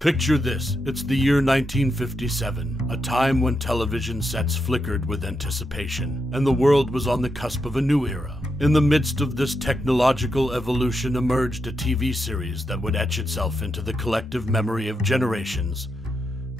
Picture this it's the year 1957, a time when television sets flickered with anticipation, and the world was on the cusp of a new era. In the midst of this technological evolution emerged a TV series that would etch itself into the collective memory of generations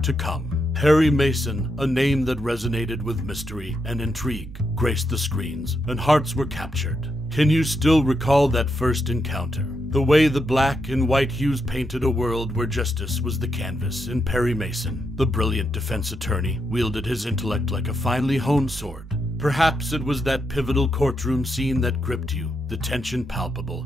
to come. Perry Mason, a name that resonated with mystery and intrigue, graced the screens, and hearts were captured. Can you still recall that first encounter? The way the black and white hues painted a world where justice was the canvas, and Perry Mason, the brilliant defense attorney, wielded his intellect like a finely honed sword. Perhaps it was that pivotal courtroom scene that gripped you, the tension palpable,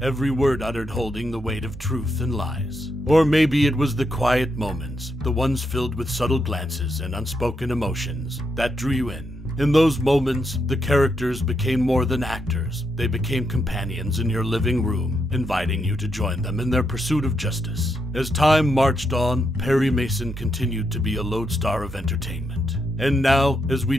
every word uttered holding the weight of truth and lies. Or maybe it was the quiet moments, the ones filled with subtle glances and unspoken emotions, that drew you in. In those moments, the characters became more than actors. They became companions in your living room, inviting you to join them in their pursuit of justice. As time marched on, Perry Mason continued to be a lodestar of entertainment. And now, as we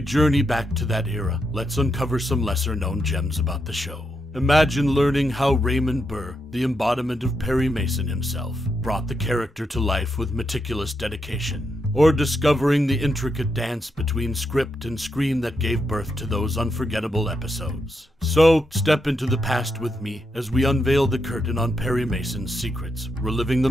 journey back to that era, let's uncover some lesser known gems about the show. Imagine learning how Raymond Burr, the embodiment of Perry Mason himself, brought the character to life with meticulous dedication or discovering the intricate dance between script and screen that gave birth to those unforgettable episodes. So, step into the past with me as we unveil the curtain on Perry Mason's secrets, reliving the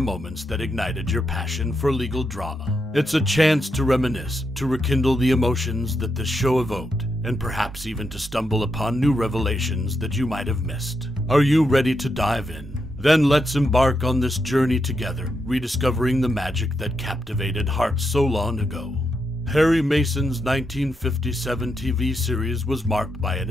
moments that ignited your passion for legal drama. It's a chance to reminisce, to rekindle the emotions that this show evoked, and perhaps even to stumble upon new revelations that you might have missed. Are you ready to dive in? Then let's embark on this journey together, rediscovering the magic that captivated hearts so long ago. Perry Mason's 1957 TV series was marked by an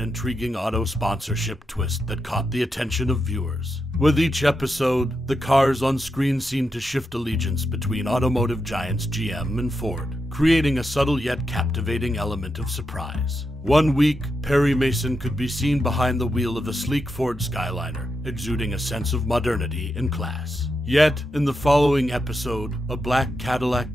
intriguing auto sponsorship twist that caught the attention of viewers. With each episode, the cars on screen seemed to shift allegiance between automotive giants GM and Ford, creating a subtle yet captivating element of surprise. One week, Perry Mason could be seen behind the wheel of a sleek Ford Skyliner, exuding a sense of modernity and class. Yet, in the following episode, a black Cadillac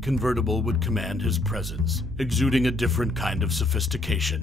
convertible would command his presence, exuding a different kind of sophistication.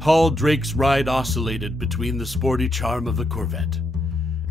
Paul Drake's ride oscillated between the sporty charm of a Corvette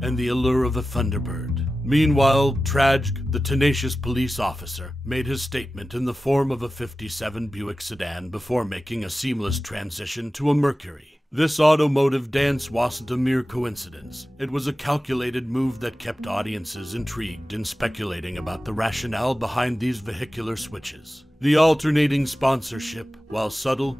and the allure of a Thunderbird. Meanwhile, Tragg, the tenacious police officer, made his statement in the form of a 57 Buick sedan before making a seamless transition to a Mercury. This automotive dance wasn't a mere coincidence. It was a calculated move that kept audiences intrigued and speculating about the rationale behind these vehicular switches. The alternating sponsorship, while subtle,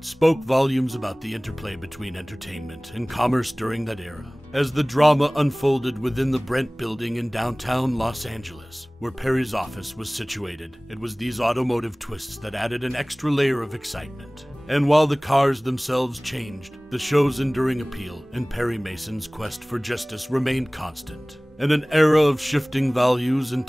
spoke volumes about the interplay between entertainment and commerce during that era. As the drama unfolded within the Brent building in downtown Los Angeles, where Perry's office was situated, it was these automotive twists that added an extra layer of excitement. And while the cars themselves changed, the show's enduring appeal and Perry Mason's quest for justice remained constant. In an era of shifting values and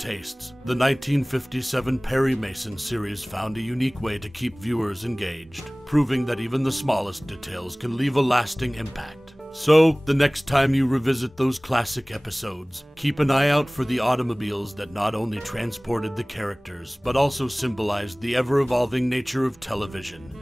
tastes, the 1957 Perry Mason series found a unique way to keep viewers engaged, proving that even the smallest details can leave a lasting impact. So, the next time you revisit those classic episodes, keep an eye out for the automobiles that not only transported the characters, but also symbolized the ever evolving nature of television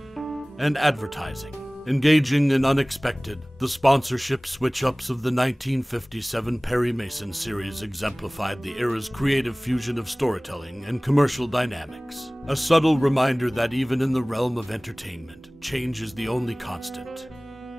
and advertising. Engaging and unexpected, the sponsorship switch ups of the 1957 Perry Mason series exemplified the era's creative fusion of storytelling and commercial dynamics. A subtle reminder that even in the realm of entertainment, change is the only constant.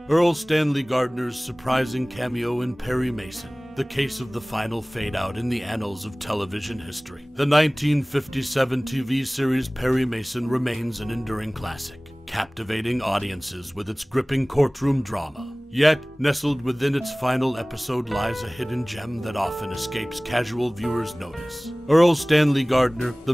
Erle Stanley Gardner's surprising cameo in Perry Mason, the case of the final fade out in the annals of television history. The 1957 TV series Perry Mason remains an enduring classic captivating audiences with its gripping courtroom drama. Yet, nestled within its final episode lies a hidden gem that often escapes casual viewers' notice. Erle Stanley Gardner, the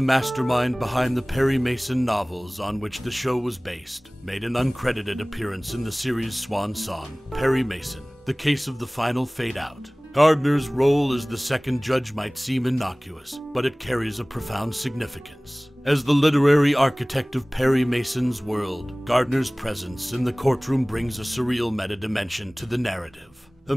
mastermind behind the Perry Mason novels on which the show was based, made an uncredited appearance in the series' swan song, Perry Mason, The Case of the Final Fade Out. Gardner's role as the second judge might seem innocuous, but it carries a profound significance. As the literary architect of Perry Mason's world, Gardner's presence in the courtroom brings a surreal meta dimension to the narrative. The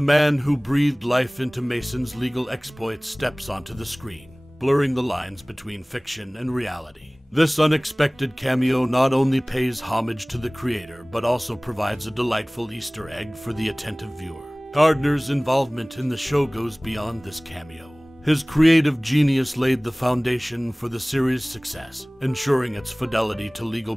man who breathed life into Mason's legal exploits steps onto the screen, blurring the lines between fiction and reality. This unexpected cameo not only pays homage to the creator, but also provides a delightful Easter egg for the attentive viewer. Gardner's involvement in the show goes beyond this cameo. His creative genius laid the foundation for the series' success, ensuring its fidelity to legal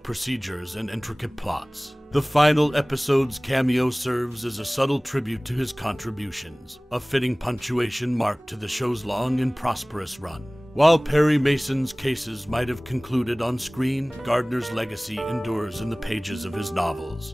procedures and intricate plots. The final episode's cameo serves as a subtle tribute to his contributions, a fitting punctuation mark to the show's long and prosperous run. While Perry Mason's cases might have concluded on screen, Gardner's legacy endures in the pages of his novels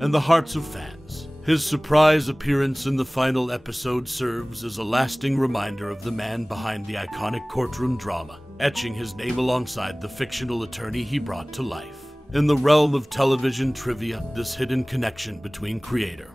and the hearts of fans. His surprise appearance in the final episode serves as a lasting reminder of the man behind the iconic courtroom drama, etching his name alongside the fictional attorney he brought to life. In the realm of television trivia, this hidden connection between creator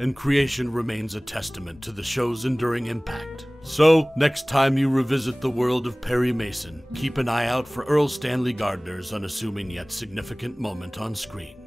and creation remains a testament to the show's enduring impact. So, next time you revisit the world of Perry Mason, keep an eye out for Erle Stanley Gardner's unassuming yet significant moment on screen.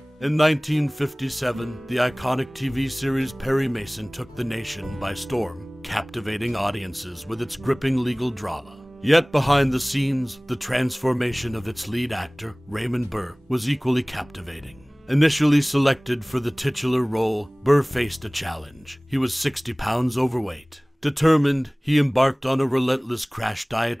In 1957, the iconic TV series Perry Mason took the nation by storm, captivating audiences with its gripping legal drama. Yet behind the scenes, the transformation of its lead actor, Raymond Burr, was equally captivating. Initially selected for the titular role, Burr faced a challenge. He was 60 pounds overweight. Determined, he embarked on a relentless crash diet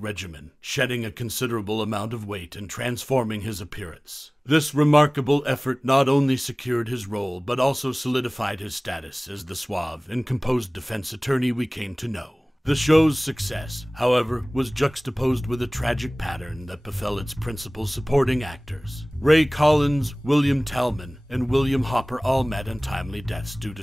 regimen, shedding a considerable amount of weight and transforming his appearance. This remarkable effort not only secured his role, but also solidified his status as the suave and composed defense attorney we came to know. The show's success, however, was juxtaposed with a tragic pattern that befell its principal supporting actors. Ray Collins, William Talman, and William Hopper all met untimely deaths due to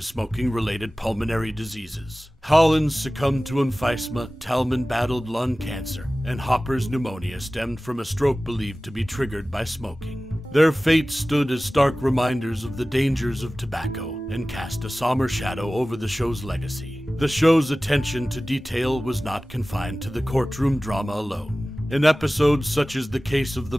smoking related pulmonary diseases. Collins succumbed to emphysema, Talman battled lung cancer, and Hopper's pneumonia stemmed from a stroke believed to be triggered by smoking. Their fates stood as stark reminders of the dangers of tobacco and cast a somber shadow over the show's legacy. The show's attention to detail was not confined to the courtroom drama alone. In episodes such as The Case of the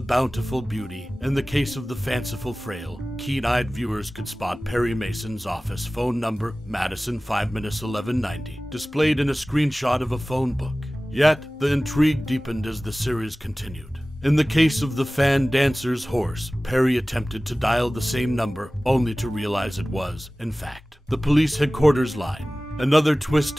Bountiful Beauty and The Case of the Fanciful Frail, keen eyed viewers could spot Perry Mason's office phone number, Madison 5 minutes 1190, displayed in a screenshot of a phone book. Yet, the intrigue deepened as the series continued. In the case of the fan dancer's horse, Perry attempted to dial the same number, only to realize it was, in fact, the police headquarters line. Another twist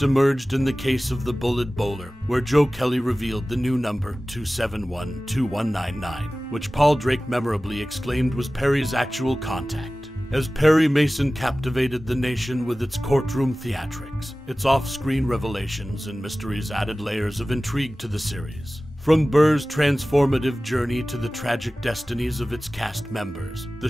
emerged in the case of the Bullet Bowler, where Joe Kelly revealed the new number 271 2199, which Paul Drake memorably exclaimed was Perry's actual contact. As Perry Mason captivated the nation with its courtroom theatrics, its off screen revelations and mysteries added layers of intrigue to the series. From Burr's transformative journey to the tragic destinies of its cast members, the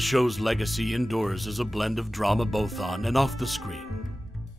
show's legacy endures as a blend of drama both on and off the screen.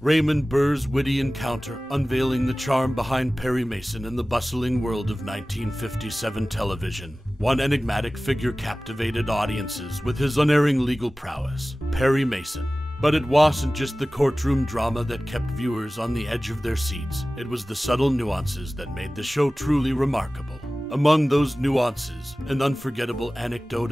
Raymond Burr's witty encounter unveiling the charm behind Perry Mason in the bustling world of 1957 television. One enigmatic figure captivated audiences with his unerring legal prowess, Perry Mason. But it wasn't just the courtroom drama that kept viewers on the edge of their seats, it was the subtle nuances that made the show truly remarkable. Among those nuances, an unforgettable anecdote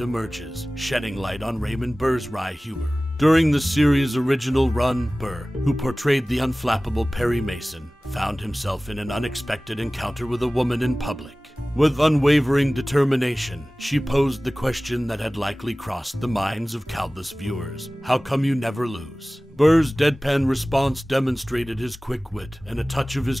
emerges, shedding light on Raymond Burr's wry humor. During the series' original run, Burr, who portrayed the unflappable Perry Mason, found himself in an unexpected encounter with a woman in public. With unwavering determination, she posed the question that had likely crossed the minds of countless viewers How come you never lose? Burr's deadpan response demonstrated his quick wit and a touch of his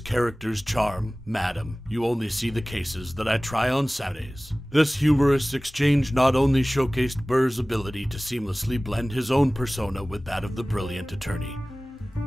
character's charm. Madam, you only see the cases that I try on Saturdays. This humorous exchange not only showcased Burr's ability to seamlessly blend his own persona with that of the brilliant attorney,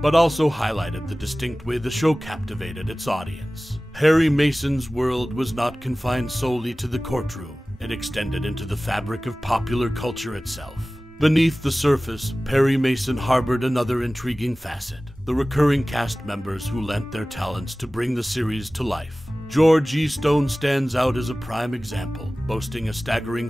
but also highlighted the distinct way the show captivated its audience. Perry Mason's world was not confined solely to the courtroom, it extended into the fabric of popular culture itself. Beneath the surface, Perry Mason harbored another intriguing facet the recurring cast members who lent their talents to bring the series to life. George E. Stone stands out as a prime example, boasting a staggering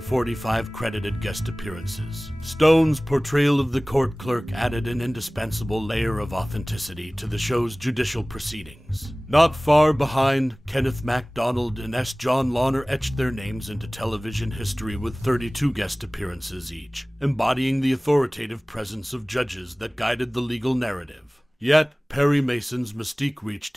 45 credited guest appearances. Stone's portrayal of the court clerk added an indispensable layer of authenticity to the show's judicial proceedings. Not far behind, Kenneth MacDonald and S. John Launer etched their names into television history with 32 guest appearances each, embodying the authoritative presence of judges that guided the legal narrative. Yet, Perry Mason's mystique reached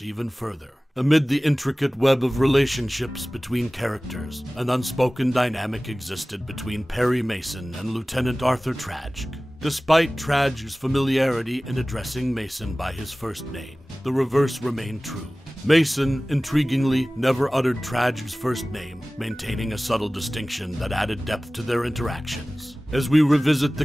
even further. Amid the intricate web of relationships between characters, an unspoken dynamic existed between Perry Mason and Lieutenant Arthur Tragg. Despite Tragg's familiarity in addressing Mason by his first name, the reverse remained true. Mason, intriguingly, never uttered Tragg's first name, maintaining a subtle distinction that added depth to their interactions. As we revisit the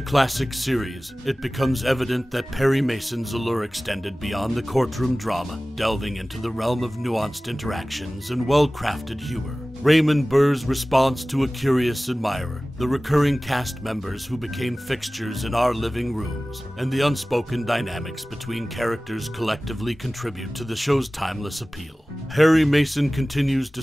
classic series, it becomes evident that Perry Mason's allure extended beyond the courtroom drama, delving into the realm of nuanced interactions and well crafted humor. Raymond Burr's response to a curious admirer, the recurring cast members who became fixtures in our living rooms, and the unspoken dynamics between characters collectively contribute to the show's timeless appeal. Perry Mason continues to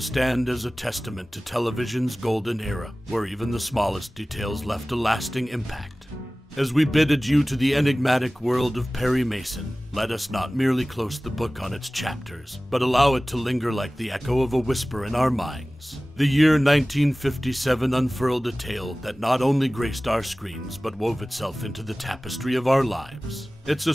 stand as a testament to television's golden era, where even the smallest details left a lasting impact. As we bid adieu to the enigmatic world of Perry Mason, let us not merely close the book on its chapters, but allow it to linger like the echo of a whisper in our minds. The year 1957 unfurled a tale that not only graced our screens, but wove itself into the tapestry of our lives. It's a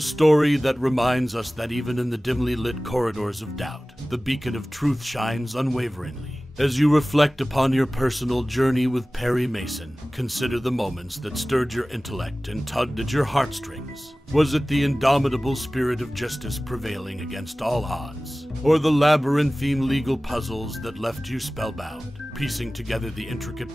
story that reminds us that even in the dimly lit corridors of doubt, the beacon of truth shines unwaveringly. As you reflect upon your personal journey with Perry Mason, consider the moments that stirred your intellect and tugged at your heartstrings. Was it the indomitable spirit of justice prevailing against all odds? Or the labyrinthine legal puzzles that left you spellbound, piecing together the intricate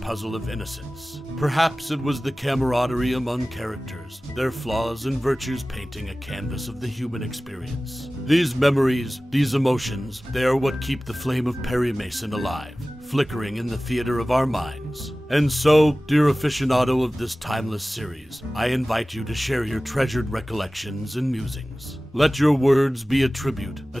puzzle of innocence? Perhaps it was the camaraderie among characters, their flaws and virtues painting a canvas of the human experience. These memories, these emotions, they are what keep the flame of Perry Mason alive flickering in the theater of our minds. And so, dear aficionado of this timeless series, I invite you to share your treasured recollections and musings. Let your words be a tribute, a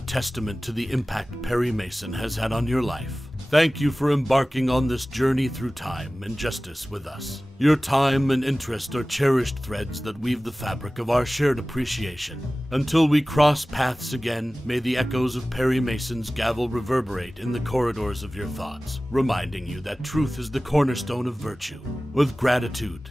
testament to the impact Perry Mason has had on your life. Thank you for embarking on this journey through time and justice with us. Your time and interest are cherished threads that weave the fabric of our shared appreciation. Until we cross paths again, may the echoes of Perry Mason's gavel reverberate in the corridors of your thoughts, reminding you that truth is the cornerstone of virtue. With gratitude,